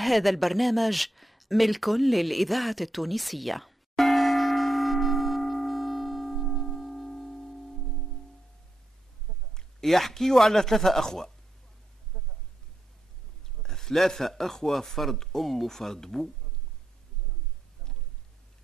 هذا البرنامج ملك للإذاعة التونسية. يحكيوا على ثلاثة أخوة. ثلاثة أخوة فرد أم وفرد بو.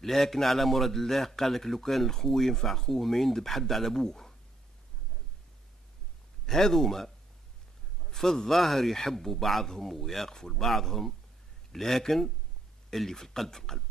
لكن على مراد الله قال لك لو كان الخو ينفع خوه ما يندب حد على أبوه هذوما في الظاهر يحبوا بعضهم ويقفوا لبعضهم. لكن اللي في القلب في القلب.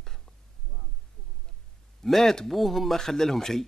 مات بوهم ما خلى لهم شيء.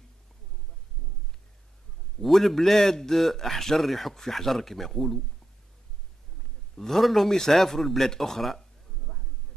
والبلاد أحجر يحك في حجر كما يقولوا. ظهر لهم يسافروا لبلاد أخرى.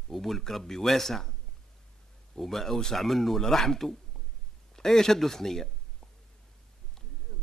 وملك ربي واسع. وما أوسع منه لرحمته أي شدوا ثنية.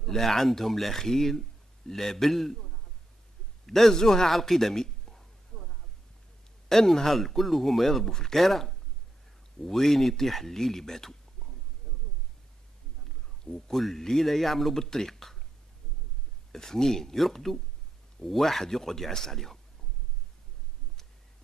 لا عندهم لا خيل لا بل. دزوها على القدمي النهار كله ما يضربوا في الكارع وين يطيح الليل يباتوا وكل ليلة يعملوا بالطريق. اثنين يرقدوا وواحد يقعد يعس عليهم.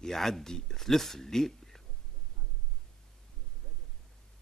يعدي ثلث الليل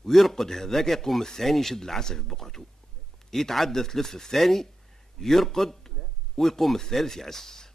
ويرقد هذاك يقوم الثاني يشد العسل في بقعته. يتعدى ثلث الثاني يرقد ويقوم الثالث يعس.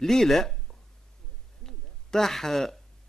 ليلة طاح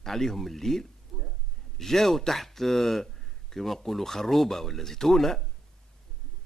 عليهم الليل جاوا تحت كما نقولوا خروبة ولا زيتونة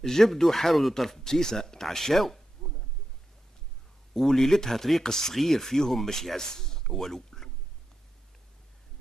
جبدوا حاروا طرف بسيسة تعشاو. وليلتها طريق الصغير فيهم مش يعس هو الأول.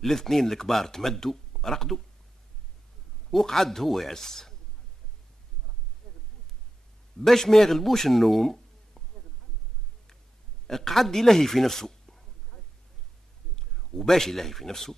الاثنين الكبار تمدوا رقدوا وقعد هو يعس باش ما يغلبوش النوم قعد يلهي في نفسه. وباش يلهي في نفسه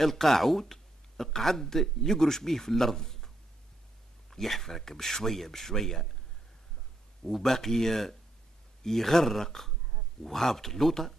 القاعود قعد يقرش به في الأرض. يحفرك بشوية بشوية وباقي يغرق وهابط اللوطة.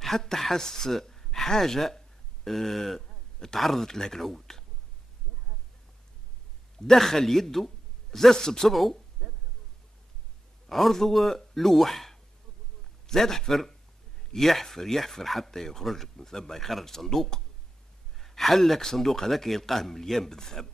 حتى حس حاجة آه تعرضت لهاك العود. دخل يده زس بصبعه عرضه لوح زاد حفر. يحفر يحفر حتى يخرج من ثم يخرج صندوق. حلك صندوق هذاك يلقاه مليان بالذهب.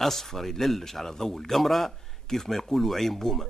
أصفر يللش على ضوء القمرة كيف ما يقولوا عين بومة.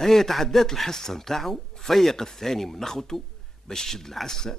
أي تعدات الحصة نتاعو؟ فيق الثاني من نخوته باش يشد العسة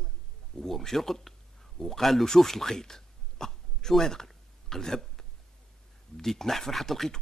وهو مش يرقد. وقال له شوف الخيط آه شو هذا؟ قال قال ذهب. بديت نحفر حتى لقيته.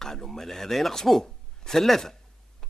قالوا ما هذا ينقسموه ثلاثة.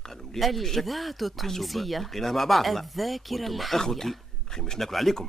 قالوا مليح الإذاعة التونسية لقيناها مع بعضنا الذاكرة الحية أخوتي أخي مش ناكل عليكم.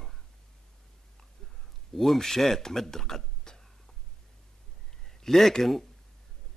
ومشات مد القد. لكن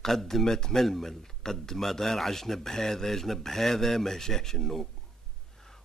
قد ما تململ قد ما دار على جنب هذا جنب هذا ما جاهش النوم.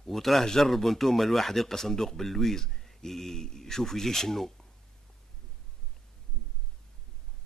وتراه جربوا أنتم الواحد يلقى صندوق باللويز يشوف يجيش النوم.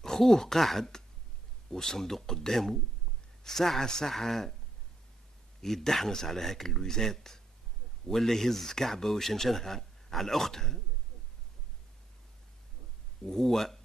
خوه قاعد والصندوق قدامه ساعة ساعة يدحنس على هاك اللويزات ولا يهز كعبة ويشنشنها على أختها. وهو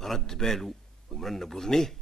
رد باله ومرنب وذنيه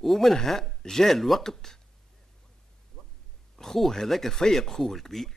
ومنها جاء الوقت خوه هذاك فيق خوه الكبير.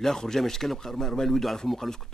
الآخر جا مش يتكلم رمى الويدو على فمه قال اسكت.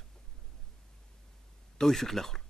تو يفيق الآخر.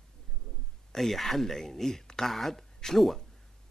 أي حل عينيه تقعد؟ شنو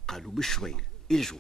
قالوا بشوية أجي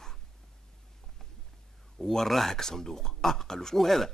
وراهك صندوق. آه قالوا شنو هذا؟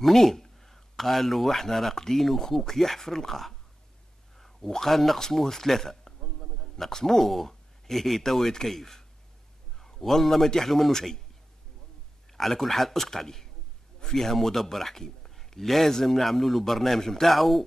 منين؟ قالوا إحنا راقدين وخوك يحفر القاه وقال نقسموه ثلاثة. نقسموه؟ هي تو يتكيف. والله ما يتيح له منه شيء. على كل حال اسكت عليه. فيها مدبر حكيم. لازم نعملوا له برنامج متاعه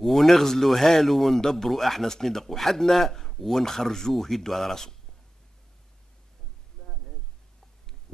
ونغزلوا هاله وندبروا إحنا صندق وحدنا ونخرجوه يدو على راسه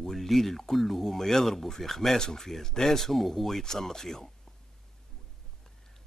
والليل الكل هما يضربوا في خماسهم في أسداسهم وهو يتصنت فيهم.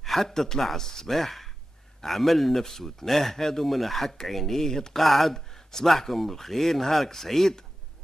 حتى طلع الصباح عمل نفسه تنهد ومن حك عينيه تقعد صباحكم بالخير نهارك سعيد.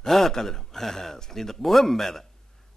ها قال لهم ها ها صندوق مهم هذا.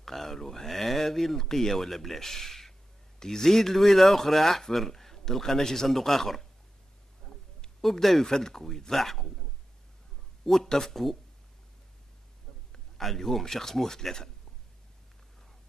قالوا هذه القية ولا بلاش؟ تزيد الويلة أخرى أحفر تلقى نشي صندوق آخر. وبداوا يفدلكوا ويضحكوا واتفقوا هو شخص اسمه ثلاثة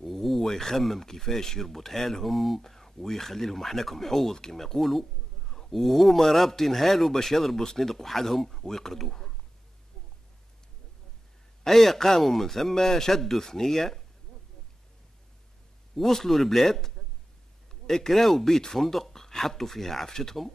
وهو يخمم كيفاش يربطها لهم ويخلي لهم حناكم حوض كما يقولوا وهما رابطين هالو باش يضربوا صنيدق وحدهم ويقردوه. أي قاموا من ثم شدوا ثنية وصلوا البلاد اكراو بيت فندق حطوا فيها عفشتهم.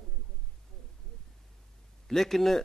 لكن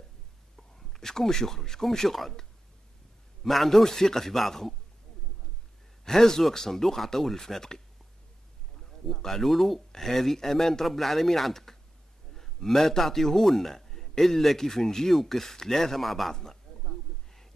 شكون مش يخرج؟ شكون مش يقعد؟ ما عندهمش ثقة في بعضهم. هزوا صندوق عطوه للفنادقي وقالوا له هذه أمانة رب العالمين عندك. ما تعطيهولنا إلا كيف نجيوك الثلاثة مع بعضنا.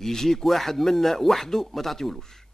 يجيك واحد منا وحده ما تعطيهولوش.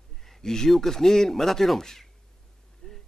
يجيوك اثنين ما تعطيلهمش.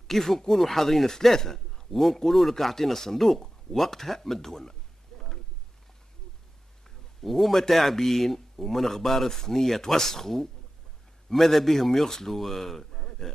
كيف نكونوا حاضرين الثلاثة ونقولوا لك أعطينا الصندوق وقتها مدهولنا وهما تعبين. ومن غبار الثنية توسخوا. ماذا بهم يغسلوا آه،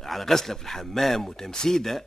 على غسلة في الحمام وتمسيدة؟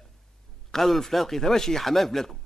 قالوا الفلاقي ثماشي حمام في بلادكم.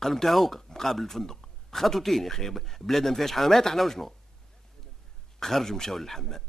قالوا انت هوكا مقابل الفندق. خطوتين يا أخي بلادنا ما فيهاش حمامات إحنا وشنو؟ خرجوا مشاو للحمام.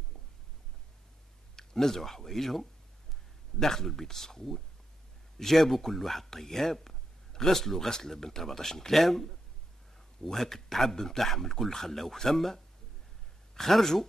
نزعوا حوايجهم دخلوا البيت السخون جابوا كل واحد طياب غسلوا غسلة بنت 14 كلام وهك التعب نتاعهم الكل خلاوه ثم خرجوا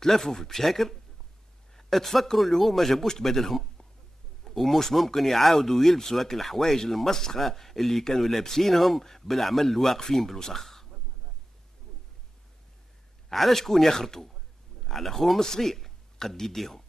تلفوا في البشاكر تفكروا اللي هو ما جابوش تبادلهم. ومش ممكن يعاودوا يلبسوا هاك الحوايج المسخة اللي كانوا لابسينهم بالعمل الواقفين بالوسخ. على شكون يخرطوا؟ على أخوهم الصغير قد يديهم.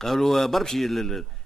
قالوا برمشي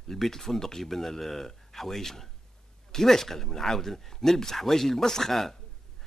البيت الفندق جيب لنا حوايجنا كيفاش؟ قال نعاود نلبس حوايجي المسخة.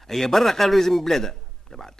أي برا قالوا لازم بلادة. بعد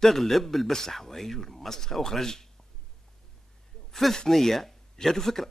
تغلب لبس حوايج والمسخة وخرج. في الثنية جاتو فكرة.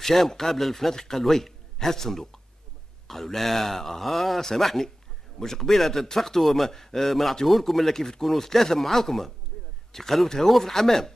مشى مقابل الفنادق قال وي هات الصندوق. قالوا لا. آه سامحني. مش قبيلة اتفقتوا ما, ما نعطيه لكم إلا كيف تكونوا ثلاثة معاكم. قالوا هما في الحمام.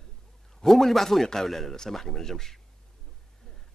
هم اللي بعثوني. قالوا لا لا, لا سامحني ما نجمش.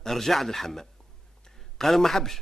رجع للحمام. قال ما حبش.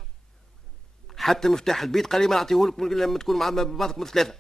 حتى مفتاح البيت قال لي ما نعطيه لكم لما تكون مع بعضكم ثلاثة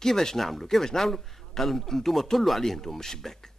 كيفاش نعملوا؟ كيفاش نعملوا؟ قال أنتم طلوا عليه أنتم من الشباك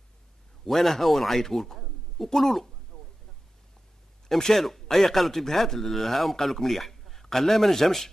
وأنا هو نعيطه لكم. وقولوا له. مشالوا أي قالوا طيب هات هاهم قالوا لكم مليح. قال لا ما نجمش.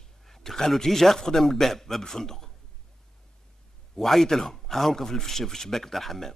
قالوا تيجي اقف قدام الباب باب الفندق. وعيط لهم. ها هم في الشباك بتاع الحمام.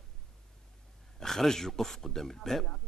خرج وقف قدام الباب.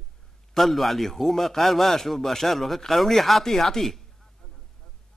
طلوا عليه هما. قال ما شنو بشار له. قالوا مليح أعطيه أعطيه.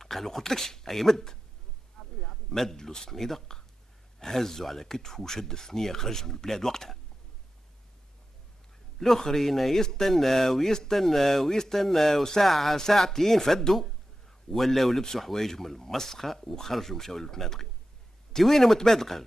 قالوا قلت لكش هيا مد. مد له صنيدق. هزوا على كتفه وشد الثنية خرج من البلاد وقتها. الأخرين يستنى ويستنى ويستنى وساعة ساعتين فدوا ولاو لبسوا حوايجهم المسخة وخرجوا مشاو للفنادق تي وين متبادل؟ قال.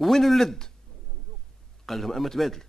وين اللد؟ قال لهم اما تبادل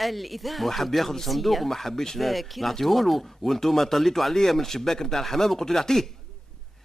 الإذاعة هو حب ياخذ الصندوق وما حبيتش نعطيه له وأنتم طليتوا عليا من الشباك نتاع الحمام وقلتوا لي أعطيه.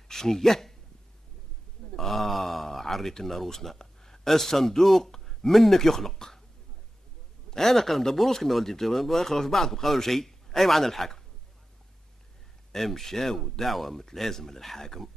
شنية؟ آه عريت لنا روسنا. الصندوق منك يخلق. أنا قال دبروس كما ولدي يخلق في بعضكم قالوا شيء. أي معنى الحاكم؟ مشاو دعوة متلازمة للحاكم.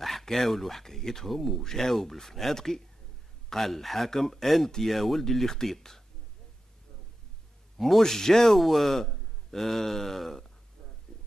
حكاوا له حكايتهم وجاوب الفنادقي. قال الحاكم أنت يا ولدي اللي خطيت. مش جاو آه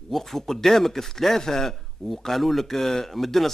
وقفوا قدامك الثلاثة وقالوا لك آه، مدنا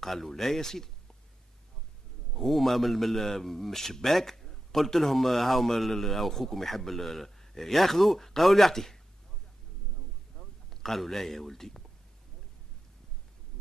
صندوق قالوا لا يا سيدي. هما من الشباك. قلت لهم هاو أخوكم يحب ياخذوا؟ قالوا لي أعطيه. قالوا لا يا ولدي.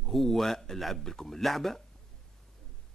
هو لعب لكم اللعبة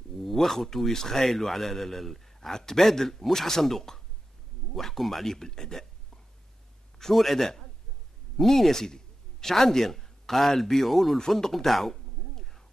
وأخوته يسخايلوا على عتبادل مش على صندوق وأحكم عليه بالأداء. شنو الأداء؟ منين يا سيدي؟ إيش عندي أنا؟ قال بيعوا له الفندق نتاعو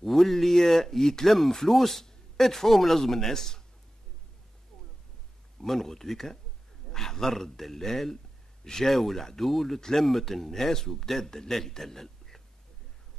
واللي يتلم فلوس ادفعوهم لازم الناس. من غدوك حضر الدلال جاو العدول تلمت الناس وبدأ الدلال يدلل.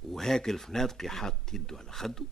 وهاك الفنادقي حاط يده على خده.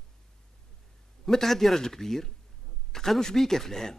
متعدي رجل كبير. قالوش بيك يا فلان.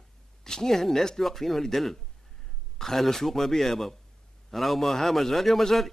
شنو الناس اللي واقفين واللي دلل قالوا شوق ما بيها يا بابا. راهو ما ها مجرالي ومجرالي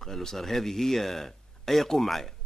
قالوا صار هذه هي أي قوم معايا.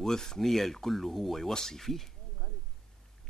والثنية الكل هو يوصي فيه.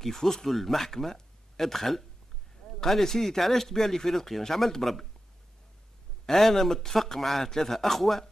كيف وصلوا المحكمة ادخل. قال يا سيدي تعالى تبيع لي في رزقي؟ أنا عملت بربي. أنا متفق مع ثلاثة أخوة.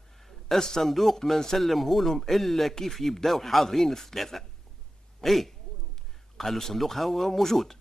الصندوق ما نسلمه لهم إلا كيف يبداو حاضرين الثلاثة. إيه؟ قالوا الصندوق هو موجود.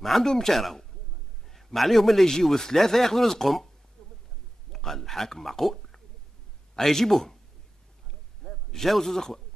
ما عندهم مشارة ما عليهم إلا يجيو الثلاثة يأخذوا رزقهم. قال الحاكم معقول؟ اي جيبوهم جاو زوز اخوة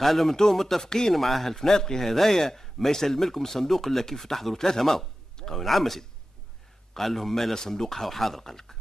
قال لهم أنتم متفقين مع هالفنادقي هذايا ما يسلم لكم الصندوق إلا كيف تحضروا ثلاثة ماو. قالوا نعم سيدي. قال لهم ما لا صندوق هاو حاضر قال لك.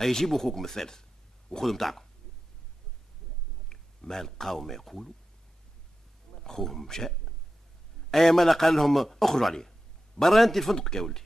اي جيبوا أخوكم الثالث وخذوا متاعكم. ما لقاو ما يقولوا؟ أخوهم مشى. أي ما قال لهم اخرجوا عليه برا أنت الفندق يا ولدي.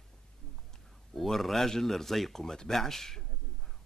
والراجل رزيق وما تباعش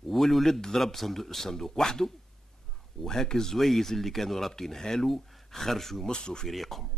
والولد ضرب صندوق الصندوق وحده وهاك الزويز اللي كانوا رابطين هالو خرجوا يمصوا في ريقهم